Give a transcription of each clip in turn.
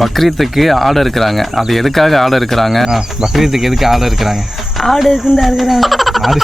பக்ரீத்துக்கு ஆடை இருக்கிறாங்க. அது எதுக்காக ஆடை இருக்கிறாங்க? பக்ரீத்துக்கு எதுக்கு ஆடை இருக்கிறாங்க? ஆடு இருக்குன்னு இருக்கிறாங்க. ஆடு.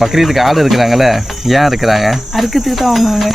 பக்ரீத்துக்கு ஆடு இருக்கிறாங்கல்ல? ஏன் இருக்கிறாங்க? அறுக்கிறதுக்கு தான் வாங்குவாங்க.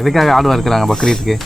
எதுக்காக ஆடு இருக்கிறாங்க பக்ரீத்துக்கு?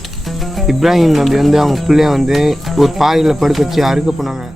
இப்ராஹிம் நபி வந்து அவங்க பிள்ளைய வந்து ஒரு பாறையில் படுக்க வச்சு அறுக்க போனாங்க.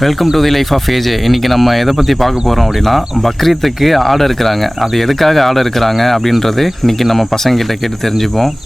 Welcome to the life of A J இன்றைக்கி நம்ம எதை பற்றி பார்க்க போகிறோம் அப்படின்னா பக்ரீத்துக்கு ஆடை இருக்கிறாங்க. அது எதுக்காக ஆடை இருக்கிறாங்க அப்படின்றது இன்றைக்கி நம்ம பசங்கிட்ட கேட்டு தெரிஞ்சுப்போம்.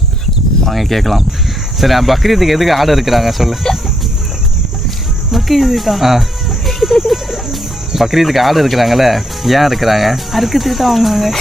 வாங்க கேட்கலாம். சரி பக்ரீத்துக்கு எதுக்கு ஆடை இருக்கிறாங்க சொல்லு. ஆ. பக்ரீத்துக்கு ஆடு இருக்கிறாங்கல்ல ஏன் இருக்கிறாங்க? அறுக்கிறதுக்கு தான் வாங்குவாங்க.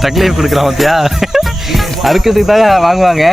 தக்லீஃப் கொடுக்குறான் பார்த்தியா அறுக்கிறதுக்கு தான் வாங்குவாங்க.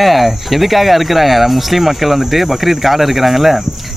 எதுக்காக அறுக்கிறாங்க? நம்ம முஸ்லீம் மக்கள் வந்துட்டு பக்ரீத்துக்கு ஆடை இருக்கிறாங்கல்ல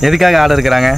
எதுக்காக ஆடை இருக்கிறாங்க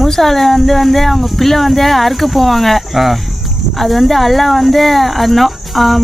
மூசால வந்து வந்து அவங்க பிள்ளை வந்து அறுக்க போவாங்க. அது வந்து அல்லாஹ் வந்து அது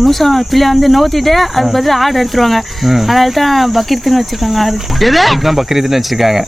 மூசா பிள்ளை வந்து நோத்திட்டு அதுக்கு பதில் ஆடு எடுத்துருவாங்க. அதனால தான் பக்கீர்த்துன்னு வச்சுருக்காங்க ஆடு. இதுக்கு தான் பக்ரீத்துன்னு வச்சுருக்காங்க.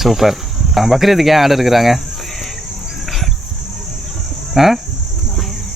சூப்பர். ஆ, பக்ரீத்துக்கு ஏன் ஆடு இருக்கிறாங்க ஆ?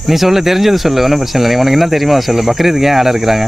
நீ சொல்லு தெரிஞ்சது சொல்லு ஒன்றும் பிரச்சனை இல்லை. உனக்கு என்ன தெரியுமா சொல்லு. பக்ரீத்துக்கு ஏன் ஆடை இருக்கிறாங்க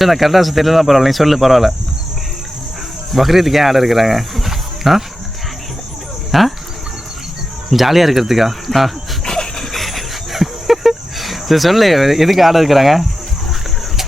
நான் கரெக்டாக தெரியலாம் பரவாயில்ல. நீ சொல்லு பரவாயில்ல. பக்ரீத்துக்கு ஏன் ஆடை இருக்கிறாங்க ஆ? ஆ? ஜாலியாக இருக்கிறதுக்கா? ஆ. சரி சொல்லு எதுக்கு ஆடை இருக்கிறாங்க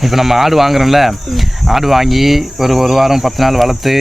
இப்போ நம்ம ஆடு வாங்குறோம்ல. ஆடு வாங்கி ஒரு ஒரு வாரம் பத்து நாள் வளர்த்து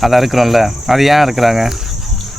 அதை அறுக்கிறோம்ல. அது ஏன் இருக்கிறாங்க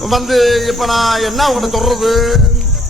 வந்து இப்ப நான் என்ன உங்கள்கிட்ட சொல்றது?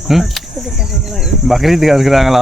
ம்? பக்ரீத்துக்கு அறுக்கிறாங்களா?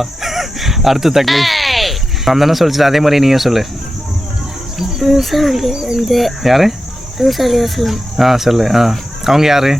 அடுத்து தக்லி. அந்த என்ன சொல்லிச்சு அதே மாதிரி நீயும் சொல்லு. யாரு? ஆ சொல்லு ஆ. அவங்க யாரு?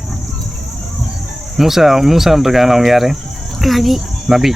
மூசா மூசான்னு இருக்காங்க அவங்க யாரு? நபி. நபி.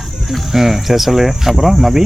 ம் சரி சொல்லு. அப்புறம் நபி?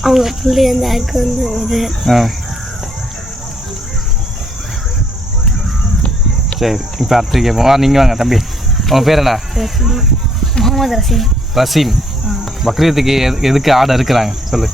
அவங்க பிள்ளை வந்து அறுக்க வந்து ஆ. சரி இப்போ அடுத்து கேட்போம் ஆ நீங்கள் வாங்க தம்பி. உங்கள் பேர் என்ன? முகமது ரசீம். ரசீம் பக்ரீத்துக்கு எது எதுக்கு ஆடை இருக்கிறாங்க சொல்லு.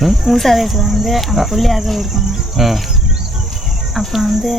ம்? மூசா அலிவாசலம் வந்து போயிருக்காங்க ம் அப்போ வந்து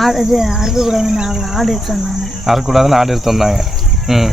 ஆடு இது அறுக்கக்கூடாதுன்னு ஆடு எடுத்து வந்தாங்க. அறக்கூடாதுன்னு ஆடு எடுத்து வந்தாங்க. ம்.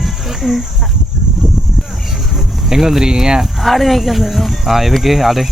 எங்கே வந்துருக்கீங்க? ஆடு மேய்க்க வந்திருக்கோம். ஆ எதுக்கு ஆடு?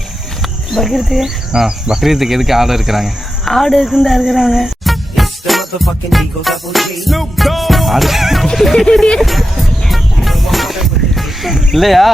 பக்கீர்த்துக்கு ஆ பக்ரீத்துக்கு எதுக்கு ஆடு இருக்கிறாங்க ஆடு இருக்குன்னு இருக்கிறாங்க. ஆடு இல்லையா?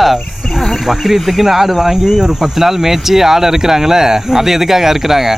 பக்ரீத்துக்குன்னு ஆடு வாங்கி ஒரு பத்து நாள் மேய்ச்சி ஆடை இருக்கிறாங்களே அது எதுக்காக இருக்கிறாங்க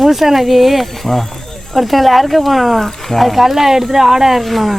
மூசா நபி ஆ ஒருத்தங்களை அறுக்க போனாங்களாம். அது கல்லை எடுத்துட்டு ஆடா இருக்கணும்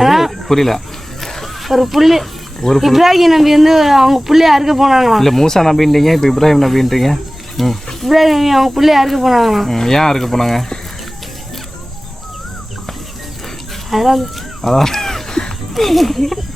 ஆனால் புரியல. ஒரு புள்ளி. ஒரு இப்ராஹிம் நபி வந்து அவங்க புள்ளைய அறுக்க போனாங்களாம். இல்லை மூசா நபின்றீங்க இப்போ இப்ராஹிம் நபி அவங்க புள்ளைய அறுக்க போனாங்களாம் ஏன் இருக்க போனாங்க? அதெல்லாம் அதான்.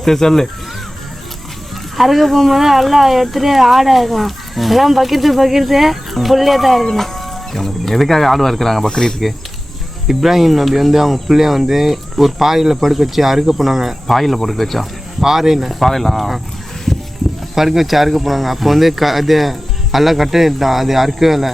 சரி சொல்லு. அறுக்க போகும்போது எல்லாம் எடுத்துட்டு ஆடா இருக்கலாம். எல்லாம் பக்கிட்டு பக்கிட்டு புள்ளைய தான் இருக்கணும். எதுக்காக ஆடு இருக்கிறாங்க பக்ரீத்துக்கு? இப்ராஹிம் நபி வந்து அவங்க பிள்ளைய வந்து ஒரு பாறையில் படுக்க வச்சு அறுக்க போனாங்க. பாயில் போட்டு வச்சா? பாறையில். பாறையிலாம் படுக்க வச்சு அறுக்க போனாங்க. அப்போ வந்து க அது எல்லாம் கட்டிட்டான் அது அறுக்கவே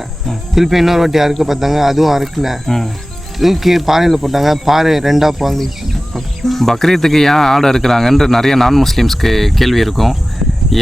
திருப்பி இன்னொரு வாட்டி அறுக்க பார்த்தாங்க அதுவும் அறுக்கல. தூக்கி பாறையில் போட்டாங்க பாறை ரெண்டாக பிறந்துச்சு பக்ரீத்துக்கு ஏன் ஆடு இருக்கிறாங்கன்ற நிறைய நான் முஸ்லீம்ஸ்க்கு கேள்வி இருக்கும்.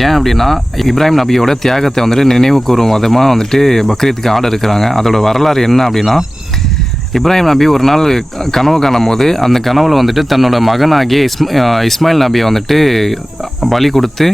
ஏன் அப்படின்னா இப்ராஹிம் நபியோட தியாகத்தை வந்துட்டு நினைவு கூறும் விதமாக வந்துட்டு பக்ரீத்துக்கு ஆடு இருக்கிறாங்க அதோட வரலாறு என்ன அப்படின்னா இப்ராஹிம் நபி ஒரு நாள் கனவு காணும்போது அந்த கனவுல வந்துட்டு தன்னோட மகனாகிய இஸ்ம இஸ்மாயில் நபியை வந்துட்டு பலி கொடுத்து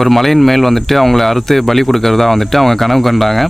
ஒரு மலையின் மேல் வந்துட்டு அவங்கள அறுத்து பலி கொடுக்கறதா வந்துட்டு அவங்க கனவு கண்டாங்க.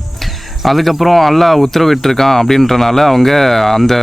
அதுக்கப்புறம் அல்லாஹ் உத்தரவிட்டிருக்கான் அப்படின்றனால அவங்க அந்த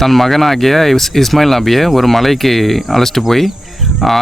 தன் மகனாகிய இஸ் இஸ்மாயில் நபியை ஒரு மலைக்கு அழைச்சிட்டு போய்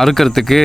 அறுக்கிறதுக்கு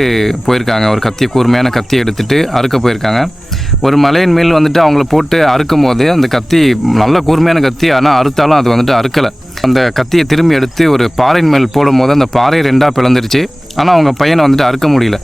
போயிருக்காங்க. ஒரு கத்தி கூர்மையான கத்தி எடுத்துட்டு அறுக்க போயிருக்காங்க. ஒரு மலையின் மேல் வந்துட்டு அவங்கள போட்டு அறுக்கும் போது அந்த கத்தி நல்ல கூர்மையான கத்தி ஆனால் அறுத்தாலும் அது வந்துட்டு அறுக்கலை. அந்த கத்தியை திரும்பி எடுத்து ஒரு பாறையின் மேல் போடும் போது அந்த பாறை ரெண்டாக பிளந்துருச்சு. ஆனால் அவங்க பையனை வந்துட்டு அறுக்க முடியல.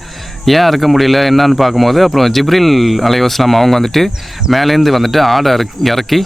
ஏன் அறுக்க முடியல? என்னன்னு பார்க்கும்போது அப்புறம் ஜிப்ரில் அலைவாஸ்லாம் அவங்க வந்துட்டு மேலேருந்து வந்துட்டு ஆடை இறக்கி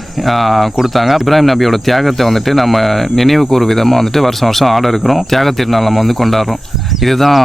கொடுத்தாங்க. இப்ராஹிம் நபியோட தியாகத்தை வந்துட்டு நம்ம நினைவு கூறு விதமாக வந்துட்டு வருஷம் வருஷம் ஆடை இருக்கிறோம். தியாக திருநாள் நம்ம வந்து கொண்டாடுறோம். இதுதான்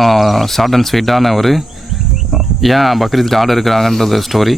ஷார்ட் அண்ட் ஸ்வீட்டான ஒரு ஏன் பக்ரீத்துக்கு ஆடை இருக்கிறாங்கன்றது ஸ்டோரி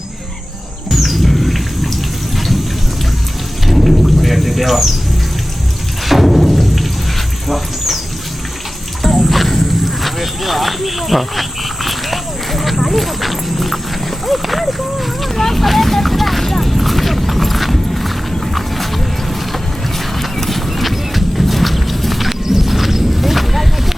ஆ.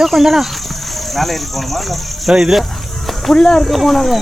இதோ கொஞ்சம் மேலே ஏறி போகணுமா இல்லை? இதில். புல்லா இருக்க போனாங்க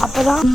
அப்பதான்.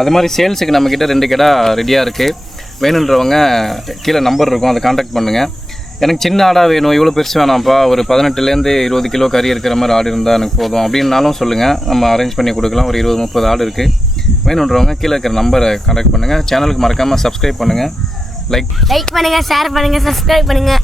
அது மாதிரி சேல்ஸுக்கு நம்மக்கிட்ட ரெண்டு கடை ரெடியாக இருக்குது வேணுன்றவங்க கீழே நம்பர் இருக்கும் அதை காண்டாக்ட் பண்ணுங்கள் எனக்கு சின்ன ஆடாக வேணும் இவ்வளோ பெருசு வேணாம்ப்பா. ஒரு பதினெட்டுலேருந்து இருபது கிலோ கறி இருக்கிற மாதிரி ஆடு இருந்தால் எனக்கு போதும் அப்படின்னாலும் சொல்லுங்கள் நம்ம அரேஞ்ச் பண்ணி கொடுக்கலாம். ஒரு இருபது முப்பது ஆடு இருக்குது வேணுன்றவங்க கீழே இருக்கிற நம்பரை காண்டாக்ட் பண்ணுங்கள் சேனலுக்கு மறக்காமல் சப்ஸ்கிரைப் பண்ணுங்கள் லைக் லைக் பண்ணுங்கள் ஷேர் பண்ணுங்கள் சப்ஸ்கிரைப் பண்ணுங்க.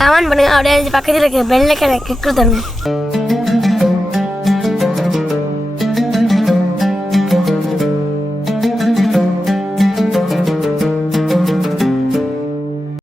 கமெண்ட் பண்ணுங்க. அப்படியே பக்கத்தில் இருக்க பெல்லைக்கனை கிளிக் தருங்க